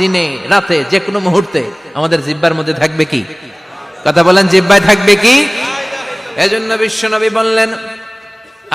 দিনে, রাতে যে কোনো মুহূর্তে আমাদের জিব্বার মধ্যে থাকবে কি? কথা বলেন, জিব্বায় থাকবে কি? এজন্য বিশ্বনবী বললেন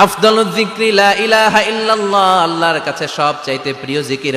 আফদলুল যিকরি লা ইলাহা ইল্লাল্লাহ, আল্লাহর কাছে সব চাইতে প্রিয় জিকির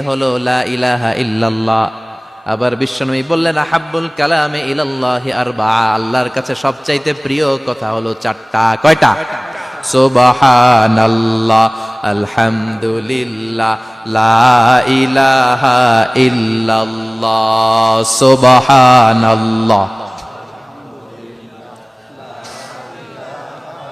লা ইলাহা ইল্লাল্লাহ। আবার বিশ্বনবী বললেন, আহাব্বুল আল্লাহর কাছে সব চাইতে প্রিয় কথা হলো চারটা, কয়টা? সুবহানাল্লাহ। আলহামদুলিল্লাহ, লা ইলাহা ইল্লাল্লাহ, সুবহানাল্লাহ।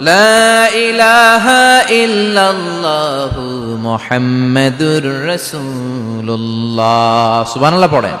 লা ইলাহা ইল্লাল্লাহ, মুহাম্মাদুর রাসূলুল্লাহ। সুবহানাল্লাহ পড়েন।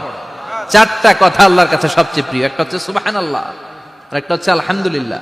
চারটা কথা আল্লাহর কাছে সবচেয়ে প্রিয়। একটা হচ্ছে সুবহানাল্লাহ, আরেকটা হচ্ছে আলহামদুলিল্লাহ,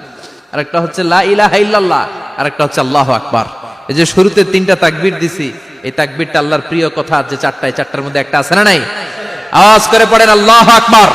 আরেকটা হচ্ছে লা ইলাহা ইল্লাল্লাহ, আরেকটা হচ্ছে আল্লাহু আকবার। এই যে শুরুতে তিনটা তাকবির দিছি, এই তাকবিরটা আল্লাহর প্রিয় কথা যে চারটা এই চারটার মধ্যে একটা আছে না নাই? আওয়াজ করে পড়েন, আল্লাহু আকবার।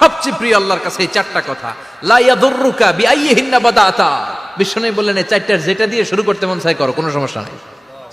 সবচেয়ে প্রিয় আল্লাহর কাছে এই চারটা কথা। লা ইয়াদুররুকা বিআইয়িহিন্না বাদাতা। বিষ্ণু বললেন, এই চারটার যেটা দিয়ে শুরু করতে মন চাই করো, কোনো সমস্যা নেই।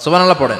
সুবহানাল্লাহ পড়েন।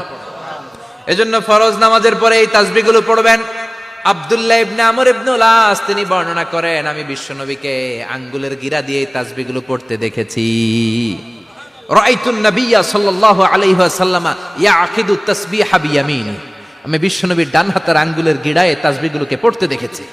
এজন্য ফরজ নামাজের পরে এই তাসবিহগুলো পড়বেন। আব্দুল্লাহ ইবনে আমর ইবনে উলাস, তিনি বর্ণনা করেন, আমি বিশ্বনবীকে আঙ্গুলের গিরা দিয়ে তাসবিহগুলো পড়তে দেখেছি। রাআইতুন নাবিয়্যা সাল্লাল্লাহু আলাইহি ওয়াসাল্লামা ইয়াকিদু তাসবিহা বিয়ামিনি। আমি বিশ্বনবীর ডান হাতের আঙ্গুলের গিড়ায় তাসবিহগুলোকে পড়তে দেখেছি।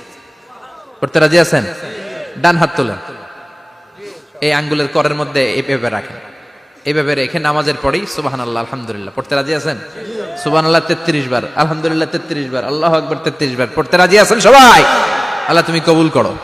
পড়তে রাজি আছেন? ডান হাত তোলেন। এই আঙ্গুলের করের মধ্যে এইভাবে রাখেন। এইভাবে রেখে নামাজের পরেই সুবাহান আল্লাহ আলহামদুলিল্লাহ। পড়তে রাজি আছেন? সুবাহান আল্লাহ তেত্রিশ বার। আলহামদুলিল্লাহ, তেত্রিশ বার। আল্লাহ আকবর, তেত্রিশ বার। পড়তে রাজি আছেন সবাই? আল্লাহ তুমি কবুল করো।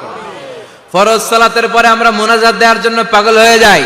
ফরজ সালাতের পরে আমরা মোনাজাত দেওয়ার জন্য পাগল হয়ে যাই।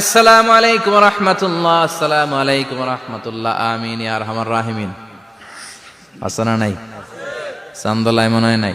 আসসালামু আলাইকুম রহমতুল্লাহ, আসসালামু আলাইকুম রহমতুল্লাহ, আমিন আর হামার রাহিমিন। আসানা নাই? চান্দলায় মনে হয় নাই।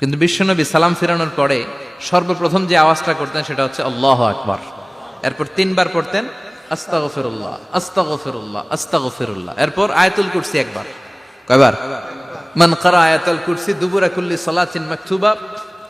কিন্তু বিশ্বনবী সালাম ফিরানোর পরে সর্বপ্রথম যে আওয়াজটা করতেন সেটা হচ্ছে আল্লাহ আকবার। এরপর তিনবার পড়তেন, আস্তাগফিরুল্লাহ আস্তাগফিরুল্লাহ আস্তাগফিরুল্লাহ। এরপর আয়াতুল কুরসি একবার। কয়বার? মান কারা আয়াতুল কুরসি দুবুরা কুল্লি সালাতিন মাকতুবা,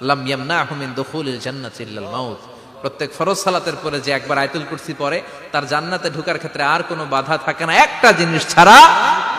লাম ইয়ামনাহু মিন দুখুলিল জান্নাতি ইল্লাল মাউত। প্রত্যেক ফরজ সালাতের পরে যে একবার আয়াতুল কুরসি পরে তার জান্নাতে ঢোকার ক্ষেত্রে আর কোনো বাধা থাকে না। একটা জিনিস ছাড়া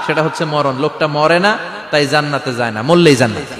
সেটা হচ্ছে মরণ। লোকটা মরে না, তাই জান্নাতে যায় না, মরলেই জান্নাতে।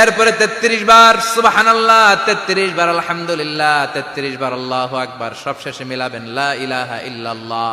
এরপরে তেত্রিশ বার সুবাহান আল্লাহ তেত্রিশ বার, আলহামদুলিল্লাহ, তেত্রিশ বার, আল্লাহ আকবার। সবশেষে মিলাবেন ইলাহা ইল্লাল্লাহ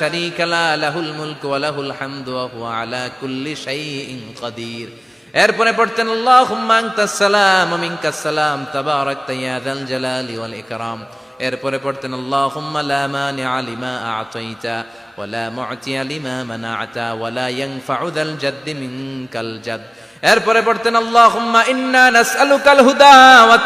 শারীকা লা, লাহুল মুলকু ওয়া লাহুল হামদু, ওয়া হুয়া আলা কুল্লি শাইইন কাদির। এরপরে পড়তেন, আল্লাহুম্মা আনতাস সালাম, ওয়া মিনকাস সালাম, তাবারাকতা ইয়া যাল জালালি ওয়াল ইকরাম। এরপরে পড়তেন, আল্লাহুম্মা লা মানিআ লিমা আ'তাইতা ওয়া লা মু'তিয়া লিমা মানা'তা, ওয়া লা ইয়ানফা'ু যাল জাদ্দি মিনকাল জাদ এরপরে পড়তেন, আল্লাহুম্মা ইন্না নাসআলুকাল হুদা ওয়াত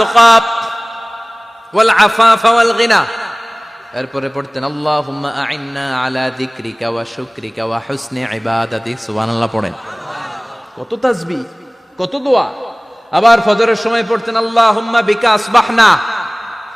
তুকা ওয়াল আফাফা ওয়াল গিনা। এরপরে পড়তেন, আল্লাহুম্মা আ'ইন্না আলা যিকরিকা ওয়া শুকরিকা ওয়া হুসনি ইবাদাতিক সুবহানাল্লাহ পড়েন। কত তাজবি, কত দোয়া। আবার ফজরের সময় পড়তেন, আল্লাহুম্মা বিকা আসবাহনা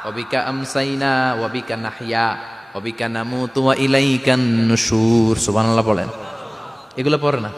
ওবিকা আমসাইনা ওবিকা নাহিয়া ওবিকা নামুতু, ওয়া ইলাইকান নুশুর। সুবহানাল্লাহ বলেন। এগুলো পড়ে না।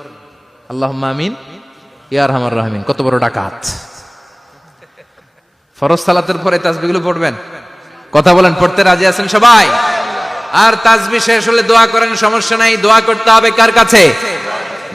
আল্লাহুম্মা আমিন, ইয়া আরহামার রাহিমিন। কত বড় ডাকাত। ফরজ সালাতের পরে তাসবিহগুলো পড়বেন। কথা বলেন, পড়তে রাজি আছেন সবাই? আর তাসবি শেষ হলে দোয়া করেন, সমস্যা নাই। দোয়া করতে হবে কার কাছে?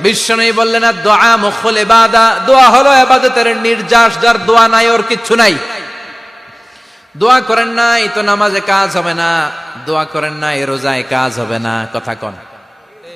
বিশ্ব নেই বললেন না দোয়া মুখল এবাদা দোয়া হলো এবাদতের নির্যাস যার দোয়া নাই, ওর কিচ্ছু নাই। দোয়া করেন নাই তো নামাজে কাজ হবে না, দোয়া করেন নাই রোজায় কাজ হবে না, কথা কন।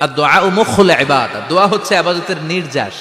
আর দোয়া ও মুখল এবাদা দোয়া হচ্ছে আবাদতের নির্যাস।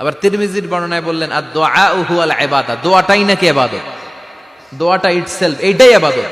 আবার তিরমিজির বর্ণনায় বললেন, আর দোয়া ও হুয়াল এবাদা দোয়াটাই নাকি এবাদত দোয়াটা ইটসেলফ এইটাই আবাদত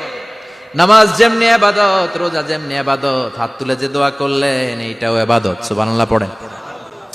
নামাজ যেমনি আবাদত রোজা যেমনি আবাদত হাত তুলে যে দোয়া করলেন, এইটাও আবাদত সুবহানাল্লাহ পড়েন।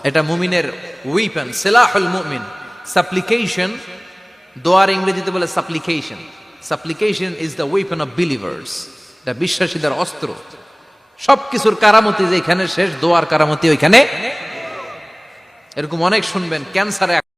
এটা মুমিনের উইপেন সেলাহুল মুমিন। সাপ্লিকেশন দোয়ার ইংরেজিতে বলে supplication supplication is the weapon of believers এটা বিশ্বাসীদের অস্ত্র। সবকিছুর কারামতি যেখানে শেষ, দোয়ার কারামতি ওইখানে। এরকম অনেক শুনবেন, ক্যান্সারে